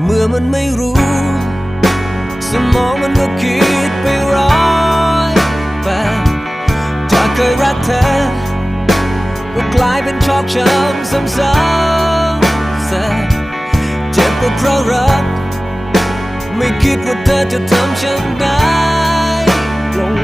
เมื่อมันไม่รู้ สมองมันก็คิดไปร้อยแบบจากเคยรักเธอ ก็กลายเป็นชอกช้ำซ้ำๆแสนเจ็บก็เพราะรัก ไม่คิดว่าเธอจะทำฉันได้ลง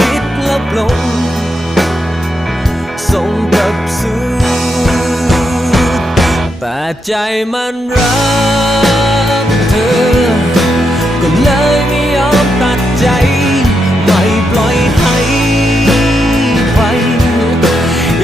คิดลบลงส่ง แต่ใจมันรักเธอ ก็เลยไม่ยอมตัดใจ ไม่ปล่อยให้ไป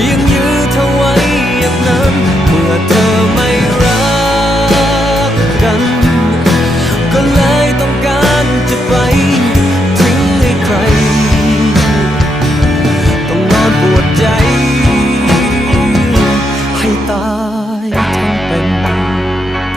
ยังยื้อเธอไว้อย่างนั้น เมื่อเธอไม่รักกัน ก็เลยต้องการจะไป